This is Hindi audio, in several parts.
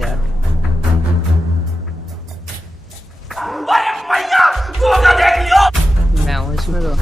यार मैं हूँ इसमें तो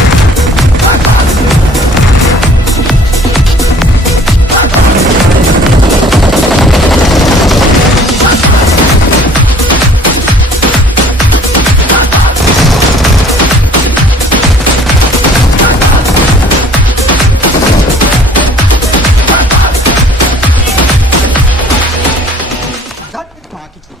packaging